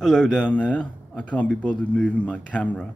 Hello down there. I can't be bothered moving my camera.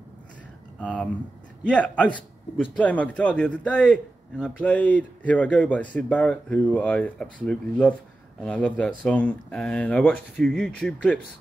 Um, yeah, I was playing my guitar the other day and I played Here I Go by Syd Barrett, who I absolutely love, and I love that song. And I watched a few YouTube clips,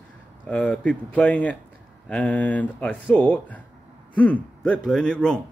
uh, people playing it, and I thought, hmm, they're playing it wrong.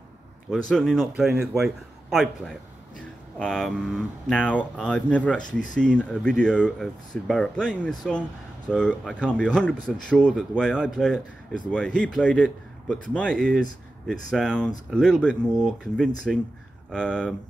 Well, they're certainly not playing it the way I play it. Um, now, I've never actually seen a video of Syd Barrett playing this song, so I can't be 100% sure that the way I play it is the way he played it, but to my ears, it sounds a little bit more convincing um,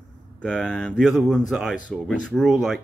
than the other ones that I saw, which were all like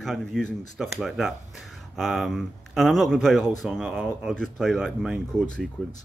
kind of using stuff like that. Um, and I'm not going to play the whole song, I'll, I'll just play like the main chord sequence.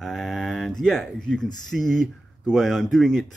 And yeah, if you can see the way I'm doing it,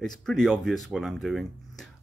it's pretty obvious what I'm doing.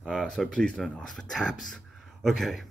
Uh, so please don't ask for tabs. Okay.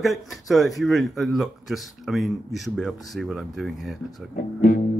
Okay, so if you really uh, look, just I mean, you should be able to see what I'm doing here. So.